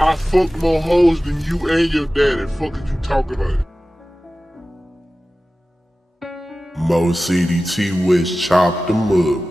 I fuck more hoes than you and your daddy. Fuck is you talking about? it. Mocity Twest chopped them up.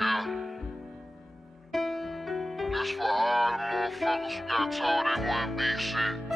Yeah. This for all the motherfuckers who got told they wouldn't be shit.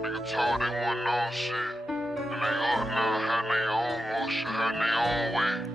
Nigga told they wasn't on shit. And they up now, having their own motion, having their own way.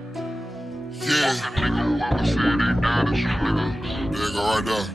Yeah, a nigga whoever said they died at you, nigga. there go right there.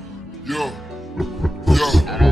Yo, yo, you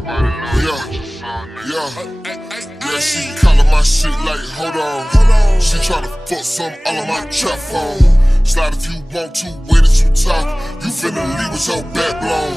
Yeah. but your son, nigga. yeah. Yeah, she calling my shit like, hold on, hold on. She tryna fuck some all on my trap phone. Slide if you want to, wait as you talk. You finna leave with your back blown.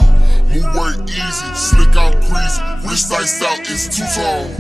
Move work easy, slick out greasy. Wrist iced out, it's two tone.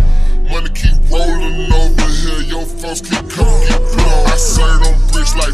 Money keep rolling over here, your folks keep coming, keep blown. I serve them bricks like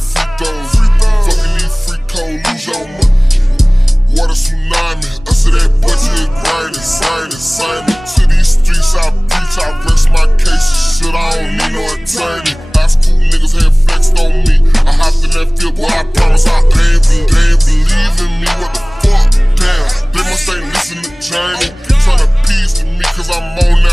tsunami, us to that boy to it grinding, signing, signing. To these streets, I preach, I rest my case. Shit, I don't need no attorney. High school niggas had flexed on me. I hopped in that field, boy, I promise I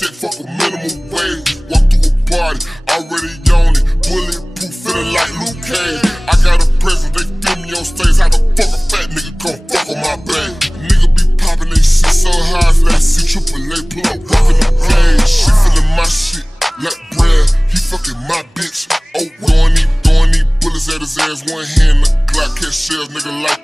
the fuck a minimum wage. Walk through a party, already on it. Bulletproof, feeling like Luke Cage. I got a present, they film me on stage. How the fuck a fat nigga come fuck on my bag? Nigga be popping they shit so high, so that C triple A pull up, rockin' the cage. She feeling my shit like bread. He fucking my bitch. Oh, throwing these, throwing these bullets at his ass. One hand, the Glock catch shells, nigga like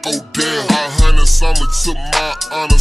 Odell. I hundred summer took my honor,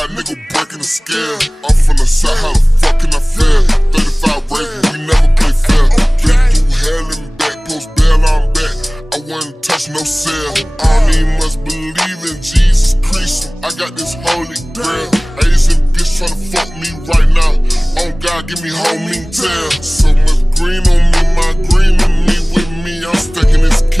laude, nigga breaking the scale. I'm from the south, how the fuck can I fail? 35 race, we never play fair. Been through hell and back, post bail, I'm back. I wasn't touch no cell. I don't even must believe in Jesus Christ. I got this holy grail. Asian bitch tryna fuck me right now. Oh God, give me homing tail. So much green on me, my green on me with me. I'm stacking this care.